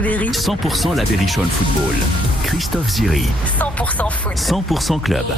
Berry. 100% la Berrichonne Football. Christophe Ziri. 100% foot. 100% Club.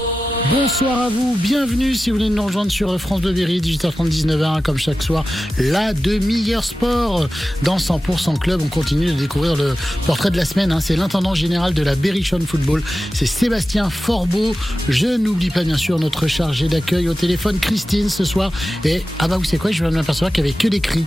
Bonsoir à vous, bienvenue si vous voulez nous rejoindre sur France Bleu Berry, 18h30, 19h, comme chaque soir, la demi-heure sport dans 100% Club. On continue de découvrir le portrait de la semaine, hein. c'est l'intendant général de la Berrichonne Football, c'est Sébastien Forbeau. Je n'oublie pas bien sûr notre chargé d'accueil au téléphone, Christine, ce soir. Et, ah bah vous savez quoi, je viens de m'apercevoir qu'il n'y avait que des cris.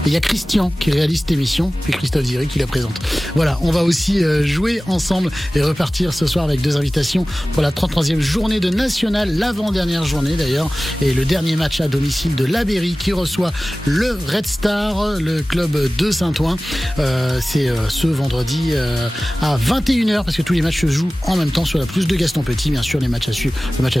Il y a Christian qui réalise cette émission, puis Christophe Ziri qui la présente. Voilà, on va aussi euh, jouer ensemble et repartir ce soir avec deux invitations pour la 33e journée de National, l'avant-dernière journée d'ailleurs, et le dernier match à domicile de l'Aberry qui reçoit le Red Star, le club de Saint-Ouen. Euh, c'est euh, ce vendredi euh, à 21h parce que tous les matchs se jouent en même temps sur la pelouse de Gaston Petit. Bien sûr, le match à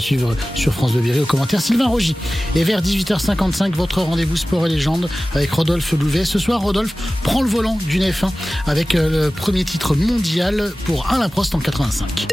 suivre sur France de Berry au commentaire Sylvain Rogy. Et vers 18h55, votre rendez-vous sport et légende avec Rodolphe Louvet. Ce soir, Rodolphe prend le volant d'une F1 avec le premier titre mondial pour Alain Prost en 85.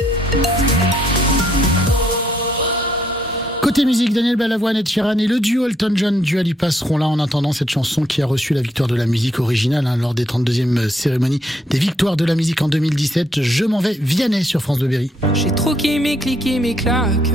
Côté musique, Daniel Balavoine et Chiran et le duo Elton John Dualipa seront là en attendant cette chanson qui a reçu la victoire de la musique originale hein, lors des 32e cérémonies des victoires de la musique en 2017. Je m'en vais Vianney sur France de Berry. J'ai troqué mes clics et mes claques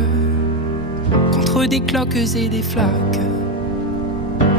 contre des cloques et des flaques.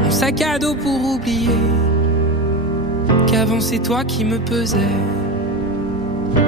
Mon sac à dos pour oublier qu'avant c'est toi qui me pesais.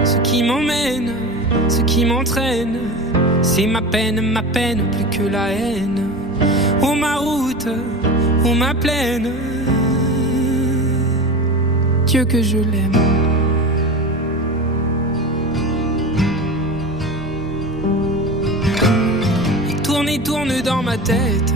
Ce qui m'emmène, ce qui m'entraîne, c'est ma peine, ma peine plus que la haine. Oh ma route, oh ma plaine, Dieu que je l'aime. Et tourne et tourne dans ma tête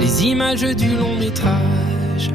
les images du long métrage.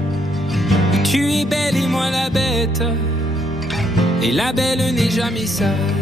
Tu es belle et moi la bête. Et la belle n'est jamais sage.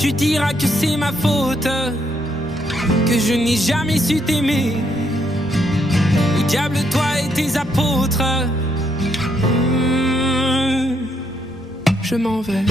Tu diras que c'est ma faute, que je n'ai jamais su t'aimer. Diable, toi et tes apôtres. Mmh, je m'en vais.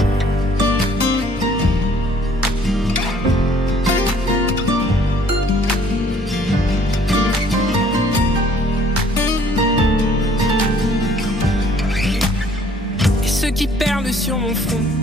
Et ceux qui perlent sur mon front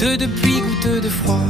Goutte de pluie, goutte de froid.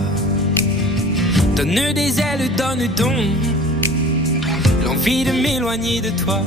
Donne des ailes, donne donc l'envie de m'éloigner de toi.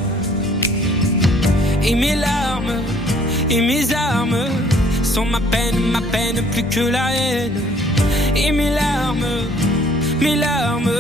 Et mes larmes et mes armes sont ma peine, ma peine plus que la haine. Et mes larmes, mes larmes,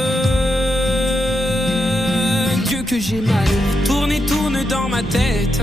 Dieu que j'ai mal. Tourne et tourne dans ma tête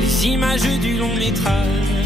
les images du long métrage.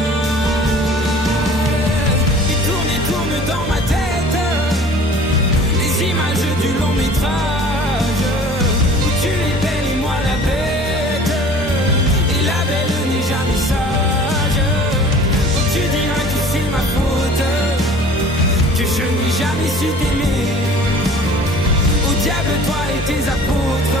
Au diable, toi et tes apôtres.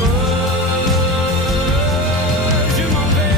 Oh, je m'en vais.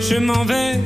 Je m'en vais.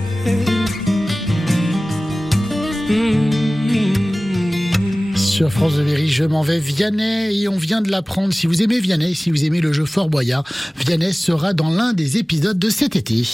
Sur France de Berry, je m'en vais Vianney et on vient de l'apprendre. Si vous aimez Vianney, si vous aimez le jeu Fort Boyard, Vianney sera dans l'un des épisodes de cet été.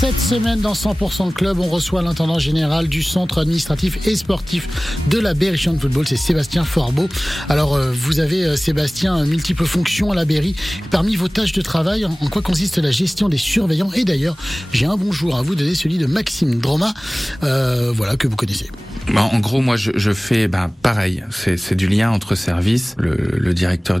Cette semaine dans 100% Club, on reçoit l'intendant général du centre administratif et sportif de la Berrichonne Football, c'est Sébastien Forbeau. Alors euh, vous avez euh, Sébastien multiples fonctions à la Berry. Parmi vos tâches de travail, en quoi consiste la gestion des surveillants? Et d'ailleurs, j'ai un bonjour à vous donner, celui de Maxime Droma, euh, voilà que vous connaissez. Bah, en gros, moi, je, je fais ben, pareil. C'est du lien entre services. Le, le directeur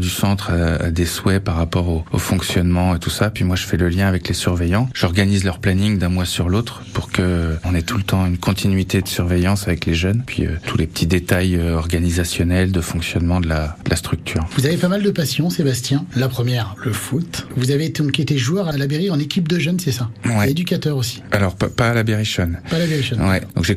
du centre a, a, des souhaits par rapport au, au, fonctionnement et tout ça. Puis moi, je fais le lien avec les surveillants. J'organise leur planning d'un mois sur l'autre pour que on ait tout le temps une continuité de surveillance avec les jeunes. Puis euh, tous les petits détails euh, organisationnels de fonctionnement de la, de la, structure. Vous avez pas mal de passions, Sébastien. La première, le foot. Vous avez donc été joueur à la Berry en équipe de jeunes, c'est ça? Ouais. éducateur aussi. Alors pas, pas à la Berrichonne. Pas à la Berrichonne. Ouais. Donc j'ai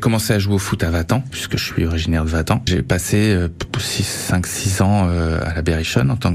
commencé à jouer au foot à Puisque je suis originaire de Vatan. J'ai passé 6, 5, 6 ans euh, à la Berrichonne en tant,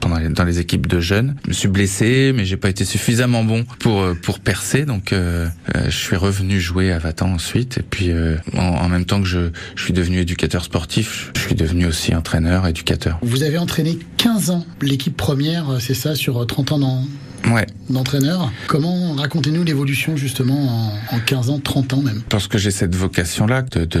pendant dans les équipes de jeunes. Je me suis blessé, mais j'ai pas été suffisamment bon pour euh, pour percer. Donc euh, je suis revenu jouer à Vatan ensuite. Et puis en, en, même temps que je, je suis devenu éducateur sportif, je suis devenu aussi entraîneur, éducateur. Vous avez entraîné 15 ans l'équipe première, c'est ça, sur 30 ans dans ouais. d'entraîneur. Comment racontez-nous l'évolution justement en, en, 15 ans, 30 ans même? Parce que j'ai cette vocation-là de, de,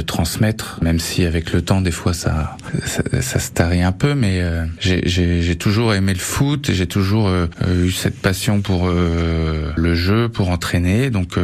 transmettre, même si avec le temps des fois ça ça, ça se tarit un peu, mais euh, j'ai toujours aimé le foot, j'ai toujours euh, eu cette passion pour euh, le jeu, pour entraîner, donc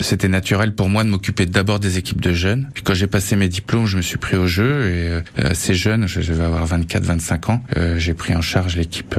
c'était naturel pour moi de m'occuper d'abord des équipes de jeunes. Puis quand j'ai passé mes diplômes, je me suis pris au jeu et assez jeune, je, je vais avoir 24-25 ans, j'ai pris en charge l'équipe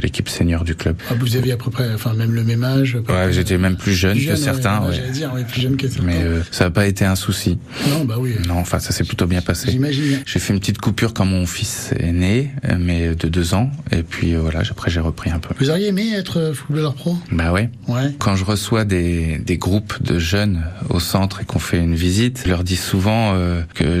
l'équipe senior du club. Ah, vous avez à peu près, enfin même le même âge. Ouais, j'étais même plus jeune, plus jeune que certains. Ouais, ouais. Dire, ouais, plus jeune que certains. Mais euh, ça n'a pas été un souci. Non, bah oui. Non, enfin ça s'est plutôt bien passé. J'imagine. J'ai fait une petite coupure quand mon fils est né, mais de deux ans, et puis euh, voilà, après j'ai repris un peu. Vous auriez aimé être footballeur pro? Bah ouais. Ouais. Quand je reçois des, des groupes de jeunes au centre et qu'on fait une visite, je leur dis souvent euh, que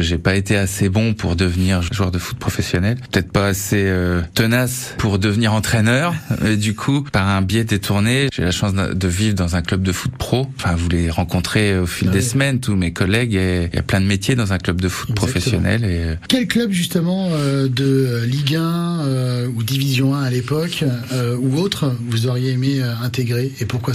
j'ai pas été assez bon pour devenir joueur de foot professionnel, peut-être pas assez euh, tenace pour devenir entraîneur. Et du coup, par un biais détourné, j'ai la chance de vivre dans un club de foot pro. Enfin, vous les rencontrez au fil Ah des oui. semaines, tous mes collègues. Et il y a plein de métiers dans un club de foot Exactement. professionnel. Et euh, Quel club justement euh, de Ligue 1 euh, ou Division 1 à l'époque euh, ou autre vous auriez aimé euh, intégrer? Et pourquoi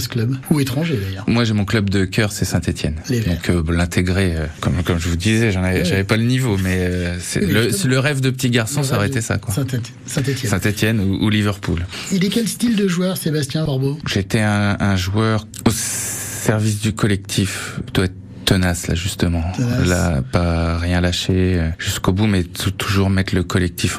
ce club? Ou étranger d'ailleurs moi, j'ai mon club de cœur, c'est Saint-Étienne. Donc euh, l'intégrer, euh, comme comme je vous disais, j'en avais, Ouais. j'avais pas le niveau, mais euh, c'est Oui, le, rêve de petit garçon, ça aurait été ça, quoi. Saint-Étienne. Saint-Étienne ou, ou Liverpool. Il est quel style de joueur Sébastien Corbeau J'étais un, un joueur au service du collectif. Doit être tenace là justement. Tenace. Là, pas rien lâcher euh, jusqu'au bout, mais tou- toujours mettre le collectif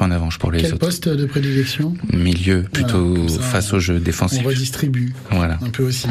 en avant pour les Quel autres. poste de prédilection? Milieu, plutôt ça, face au jeu On défensif. redistribue Voilà. un peu aussi.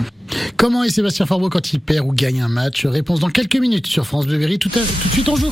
Comment est Sébastien Forbeau quand il perd ou gagne un match? Réponse dans quelques minutes sur France Bleu Berry. Tout, à- tout de suite on joue.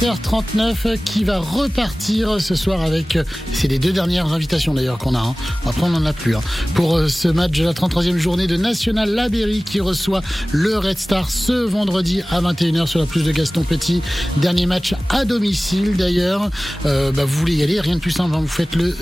18h39 qui va repartir ce soir avec c'est les deux dernières invitations d'ailleurs qu'on a hein. après on n'en a plus hein. pour euh, ce match de la 33e journée de National Laberry qui reçoit le Red Star ce vendredi à 21h sur la pelouse de Gaston Petit dernier match à domicile d'ailleurs Euh, bah, vous voulez y aller rien de plus simple hein. vous faites le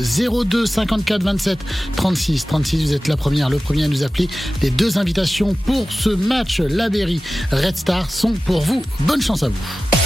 02 54 27 36 36 vous êtes la première le premier à nous appeler les deux invitations pour ce match Laberry Red Star sont pour vous bonne chance à vous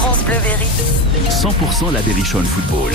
France Bleu Berry. 100% la Berrichonne Football.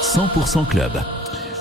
100% club.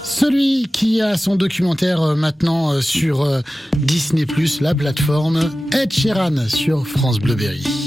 Celui qui a son documentaire euh, maintenant euh, sur euh, Disney+, la plateforme, Ed Sheeran sur France Bleu Berry.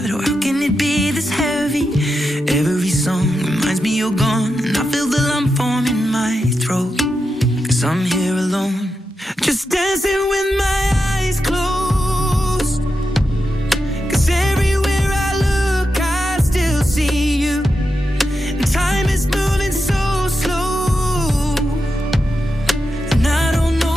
Oh, how can it be this heavy?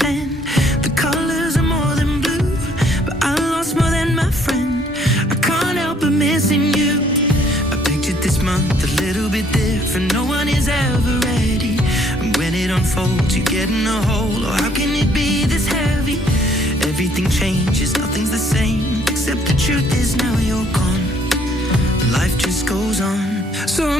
pretend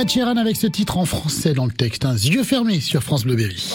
Ed Sheeran avec ce titre en français dans le texte, hein, yeux fermés sur France Bleu Berry.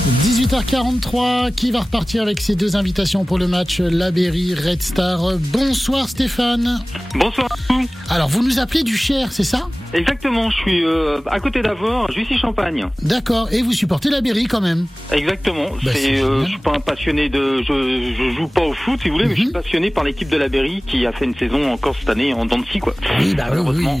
18h43, qui va repartir avec ses deux invitations pour le match La Berry Red Star Bonsoir Stéphane. Bonsoir à vous. Alors vous nous appelez du Cher, c'est ça? Exactement, je suis euh, à côté d'Avor, Jussy-Champagne. D'accord, et vous supportez la Berry quand même? Exactement. Bah, c'est euh, je suis pas un passionné de, je, je joue pas au foot si vous voulez, mais je Mhm. suis passionné par l'équipe de la Berry qui a fait une saison encore cette année en scie, quoi. Oui, bah oui, Malheureusement.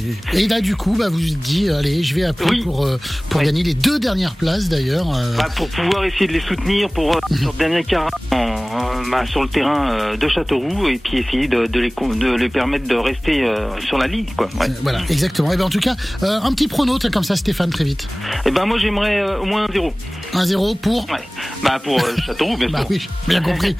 oui. Et là du coup, bah, vous vous dites, allez, je vais appeler Oui. pour, euh, pour gagner les deux dernières places d'ailleurs. Bah, pour pouvoir essayer de les soutenir pour euh, sur le dernier quart en, bah, sur le terrain euh, de Châteauroux et puis essayer de, de les de les permettre de rester euh, sur la ligue, quoi. Ouais. euh, Voilà, exactement. Et ben en tout cas, un petit prono, comme ça Stéphane, très vite. Et ben moi j'aimerais au moins un zéro. 1-0 pour Ouais. Bah pour Châteauroux, bien Bah sûr. oui, bien compris.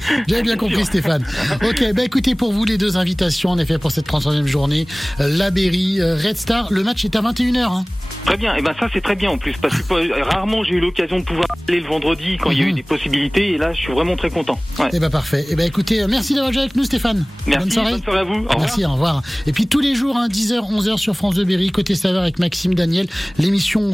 J'avais bien compris, Stéphane. Ok, bah écoutez, pour vous, les deux invitations, en effet, pour cette 33e journée, la Berry, Red Star, le match est à 21h. Hein. Très bien, et ben ça c'est très bien en plus parce que euh, rarement j'ai eu l'occasion de pouvoir aller le vendredi quand il y a eu Mhm. des possibilités et là je suis vraiment très content. Ouais. Eh ben parfait. Eh ben écoutez, euh, merci d'avoir joué avec nous, Stéphane. Merci, Bonne soirée. à vous. Au revoir. Merci, au revoir. Et puis tous les jours, hein, 10h, 11h sur France de Berry, côté saveur avec Maxime Daniel. L'émission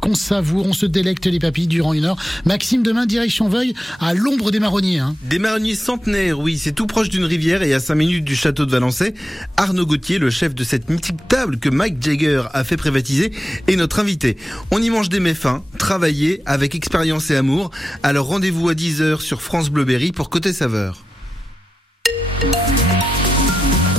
qu'on savoure, on se délecte les papilles durant une heure. Maxime, demain, direction Veuil, à l'ombre des marronniers. Hein. Des marronniers centenaires, oui, c'est tout proche d'une rivière et à 5 minutes du château de Valençay. Arnaud Gauthier, le chef de cette mythique table que Mike Jagger a fait privatiser, est notre invité. On y mange des mets fins, travaillés avec expérience et amour. Alors rendez-vous à 10h sur France Bleu Berry pour Côté Saveur.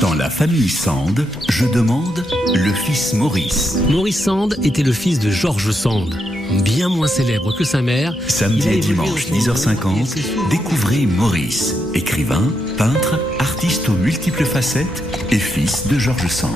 Dans la famille Sand, je demande le fils Maurice. Maurice Sand était le fils de Georges Sand, bien moins célèbre que sa mère. Samedi et dimanche, dans son monde et 10h50, c'est souvent- découvrez Maurice, écrivain, peintre, artiste aux multiples facettes et fils de Georges Sand.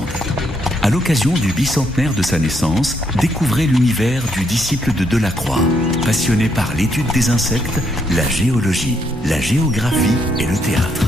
À l'occasion du bicentenaire de sa naissance, découvrez l'univers du disciple de Delacroix, passionné par l'étude des insectes, la géologie, la géographie et le théâtre.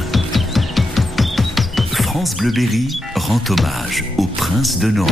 France Bleuberry rend hommage au prince de Nohant,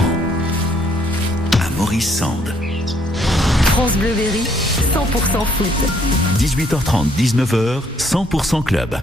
à Maurice Sand. France Bleu Berry, 100% foot. 18h30, 19h, 100% club.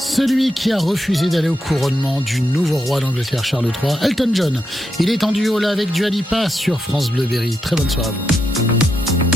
Celui qui a refusé d'aller au couronnement du nouveau roi d'Angleterre Charles III, Elton John. Il est en duo là avec Dua Lipa sur France Bleu Berry. Très bonne soirée à vous.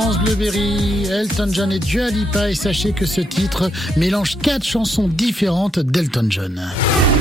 France Bleu Berry, Elton John et Dua Lipa et sachez que ce titre mélange quatre chansons différentes d'Elton John.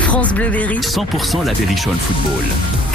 France Bleu Berry, 100% la Berrichonne Football.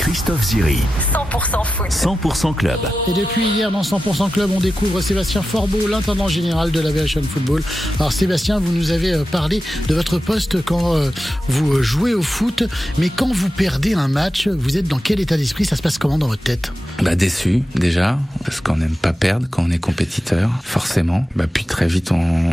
Christophe Ziri, 100% foot. 100% Club. Et depuis hier, dans 100% Club, on découvre Sébastien Forbeau, l'intendant général de l'Aviation Football. Alors Sébastien, vous nous avez euh, parlé de votre poste quand euh, vous euh, jouez au foot, mais quand vous perdez un match, vous êtes dans quel état d'esprit? Ça se passe comment dans votre tête? Bah déçu déjà parce qu'on n'aime pas perdre quand on est compétiteur, forcément. Bah puis très vite on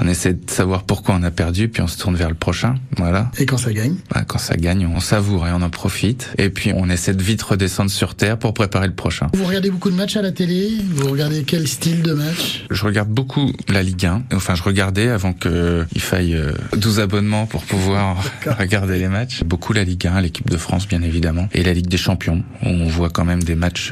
on essaie de savoir pourquoi on a perdu, puis on se tourne vers le prochain. Voilà. Et quand ça gagne? Bah, quand ça gagne, on savoure et on en profite. Et puis on essaie de vite redescendre sur terre pour préparer le prochain. Vous regardez beaucoup de matchs à la télé? Vous regardez quel style de match? Je regarde beaucoup la Ligue 1. Enfin, je regardais avant que il faille euh, 12 abonnements pour pouvoir regarder les matchs. Beaucoup la Ligue 1, l'équipe de France bien évidemment, et la Ligue des Champions. où On voit quand même des matchs,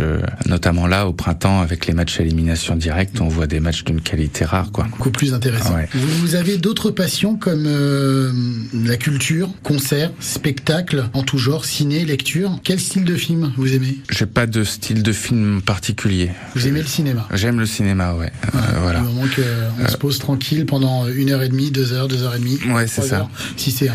euh, notamment là au printemps avec les matchs à élimination directe, on voit des matchs d'une qualité rare, quoi. Beaucoup plus intéressant. Ouais. Vous, avez d'autres passions comme euh, la culture, concerts, spectacles en tout genre, ciné, lecture. Quel style de film vous aimez? J'ai pas de style de film particulier. Vous aimez le cinéma? J'aime le cinéma, ouais. Euh, voilà. Du moment qu'on se pose tranquille pendant une heure et demie, deux heures, deux heures et demie. Ouais, c'est ça. heures, si c'est un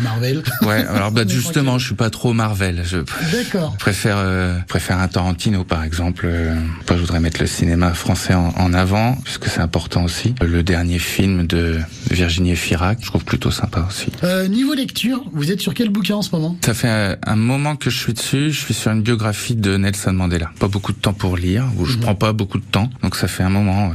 Marvel. Ouais, alors bah justement, tranquille. je suis pas trop Marvel. Je D'accord. préfère euh, préfère un Tarantino par exemple. Euh, moi, je voudrais mettre le cinéma français en, en avant puisque c'est important aussi. Le dernier film de Virginie Firac, je trouve plutôt sympa aussi. Euh, niveau lecture, vous êtes sur quel bouquin en ce moment? Ça fait un, un moment que je suis dessus. Je suis sur une biographie de Nelson Mandela. Pas beaucoup de temps pour lire, ou je prends pas beaucoup de temps. Donc ça fait un moment.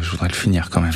Je voudrais le finir quand même.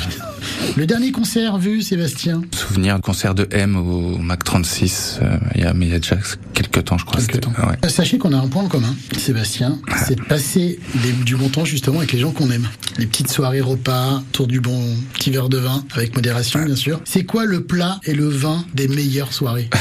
Le dernier concert vu, Sébastien? Souvenir concert de M au Mac 36. euh, il y a, mais il y a déjà quelques temps, je crois. Que- temps. ouais. Euh, Sachez qu'on a un point en commun, Sébastien, c'est de passer des- du bon temps justement avec les gens qu'on aime. Les petites soirées repas, tour du bon petit verre de vin, avec modération bien sûr. C'est quoi le plat et le vin des meilleures soirées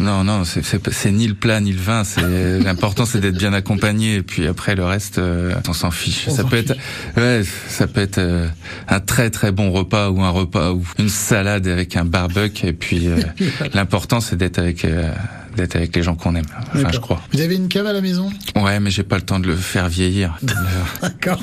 Non, non, c'est- ni le plat ni le vin. C'est l'important, c'est d'être bien accompagné. Et puis après, le reste, euh, on s'en fiche. On ça peut être, ouais, ça peut être euh, un très très bon repas ou un repas ou une salade avec un barbecue. Et puis euh, l'important, c'est d'être avec euh, d'être avec les gens qu'on aime. Enfin, je crois. Vous avez une cave à la maison? Ouais, mais j'ai pas le temps de le faire vieillir. D'accord.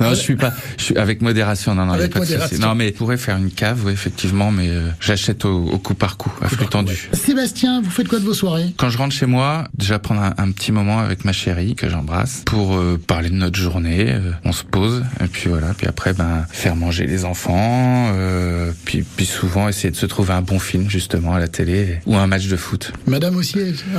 non, je suis pas. Je suis avec modération. Non, non, Avec pas de modération. Non, mais je pourrais faire une cave, oui, effectivement, mais euh, j'achète au, au coup par coup, à flux tendu. Sébastien, vous faites quoi de vos soirées? Quand je rentre chez moi, déjà prendre un, un petit moment avec ma chérie que j'embrasse pour euh, parler de notre journée. euh, on se pose et puis voilà. Puis après, ben faire manger les enfants. euh, puis puis souvent essayer de se trouver un bon film justement à la télé ou un match de foot. Madame aussi, elle elle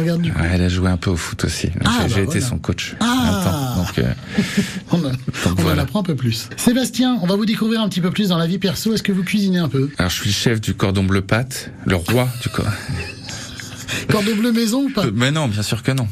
regarde du coup. Ouais, elle a joué un peu au foot aussi. Donc, Ah, j'ai bah été voilà. son coach Ah. un temps. Donc euh, On, a- on en voilà. apprend un peu plus. Sébastien, on va vous découvrir un petit peu plus dans la vie perso. Est-ce que vous cuisinez un peu? Alors je suis le chef du cordon bleu pâte, le roi du cordon. Cordon bleu maison ou pas? Mais non, bien sûr que non.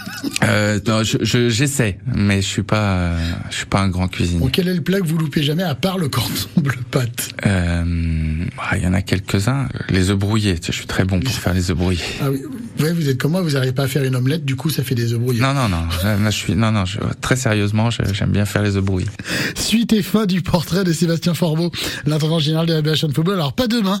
Euh, non, je- je- j'essaie, mais je suis pas, euh, je suis pas un grand cuisinier. Bon, quel est le plat que vous loupez jamais à part le cordon bleu pâte? Euh, ah, Il y en a quelques-uns. Les œufs brouillés, tu sais, je suis très bon pour faire les œufs brouillés. Ah oui, ouais, vous êtes comme moi, vous n'arrivez pas à faire une omelette, du coup ça fait des œufs brouillés. Non, non, non. Je suis, non, non. Je, très sérieusement, j'aime bien faire les œufs brouillés. Suite et fin du portrait de Sébastien Forbeau, l'intendant général de la BHN Football. Alors pas demain,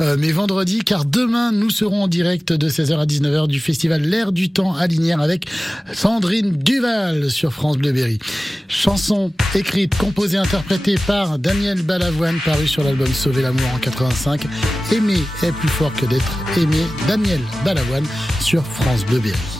euh, mais vendredi, car demain nous serons en direct de 16h à 19h du festival L'air du temps à Linière avec Sandrine Duval sur France Bleu Berry. Chanson écrite, composée, interprétée par Daniel Balavoine, paru sur l'album Sauver l'amour en 85. Aimer est plus fort que d'être aimé. Daniel Balavoine sur France Bleu Berry.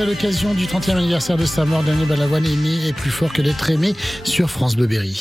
À l'occasion du 30e anniversaire de sa mort. Daniel Balavoine aimé est plus fort que d'être aimé sur France Bleu Berry.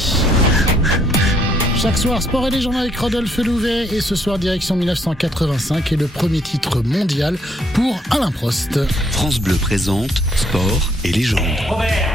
Chaque soir, sport et légende avec Rodolphe Louvet. Et ce soir, direction 1985 et le premier titre mondial pour Alain Prost. France Bleu présente Sport et légende.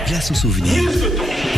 Place aux souvenirs.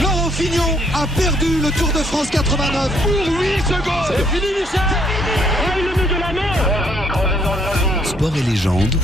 Laurent Fignon a perdu le Tour de France 89 pour 8 secondes. C'est fini, Michel Ah, il le de la main Sport et légende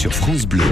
sur France Bleu.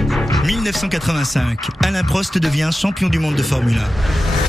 1985, Alain Prost devient champion du monde de Formule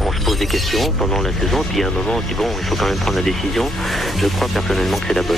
1. On se pose des questions pendant la saison, puis à un moment on se dit bon, il faut quand même prendre la décision. Je crois personnellement que c'est la bonne.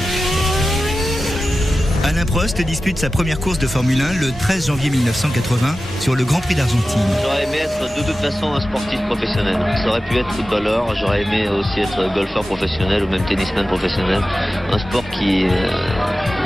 Alain Prost dispute sa première course de Formule 1 le 13 janvier 1980 sur le Grand Prix d'Argentine. J'aurais aimé être de toute façon un sportif professionnel. Ça aurait pu être footballeur, j'aurais aimé aussi être golfeur professionnel ou même tennisman professionnel. Un sport qui, euh,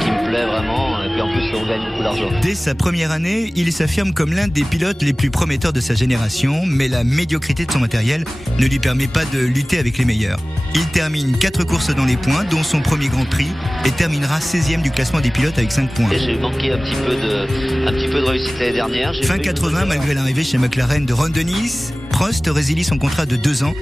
qui me plaît vraiment et puis en plus on gagne beaucoup d'argent. Dès sa première année, il s'affirme comme l'un des pilotes les plus prometteurs de sa génération, mais la médiocrité de son matériel ne lui permet pas de lutter avec les meilleurs. Il termine 4 courses dans les points, dont son premier Grand Prix, et terminera 16e du classement des pilotes avec 5 points. Et J'ai manqué un petit peu de, un petit peu de réussite l'année dernière. J'ai Fin fait une 80, bonne- malgré l'arrivée chez McLaren de Ron Dennis, Prost résilie son contrat de 2 ans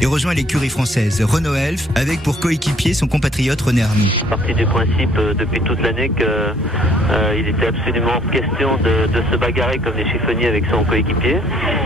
et rejoint l'écurie française Renault Elf avec pour coéquipier son compatriote René Arnoux. parti du principe euh, depuis toute l'année que euh, était absolument question de, se bagarrer comme des chiffonniers avec son coéquipier.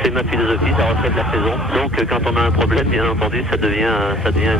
C'est ma philosophie, ça reflète la saison. Donc euh, quand on a un problème, bien entendu, ça devient, ça devient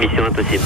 une mission impossible.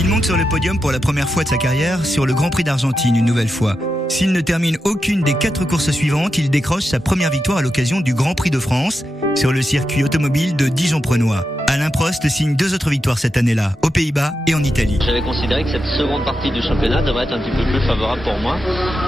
Il monte sur le podium pour la première fois de sa carrière sur le Grand Prix d'Argentine une nouvelle fois. S'il ne termine aucune des quatre courses suivantes, il décroche sa première victoire à l'occasion du Grand Prix de France sur le circuit automobile de Dijon-Prenois. Alain Prost signe deux autres victoires cette année-là, aux Pays-Bas et en Italie. J'avais considéré que cette seconde partie du championnat devrait être un petit peu plus favorable pour moi.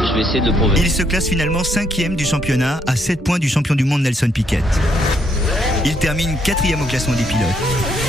Je vais essayer de prouver. Il se classe finalement cinquième du championnat à 7 points du champion du monde Nelson Piquet. Il termine quatrième au classement des pilotes.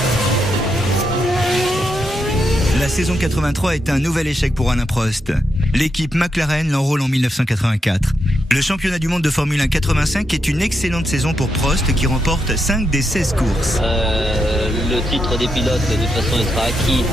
La saison 83 est un nouvel échec pour Alain Prost. L'équipe McLaren l'enrôle en 1984. Le championnat du monde de Formule 1 85 est une excellente saison pour Prost qui remporte 5 des 16 courses. Euh, le titre des pilotes, de toute façon, il sera acquis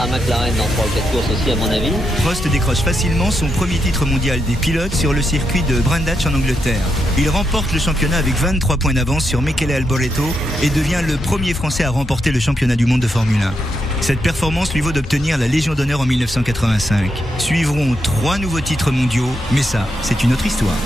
à McLaren dans 3 ou 4 courses aussi, à mon avis. Prost décroche facilement son premier titre mondial des pilotes sur le circuit de Brundage en Angleterre. Il remporte le championnat avec 23 points d'avance sur Michele Alboreto et devient le premier Français à remporter le championnat du monde de Formule 1. Cette performance lui vaut d'obtenir la Légion d'honneur en 1985. Suivront trois nouveaux titres mondiaux, mais ça, c'est une autre histoire.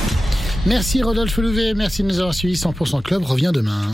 Merci Rodolphe Louvet, merci de nous avoir suivis. 100% Club revient demain.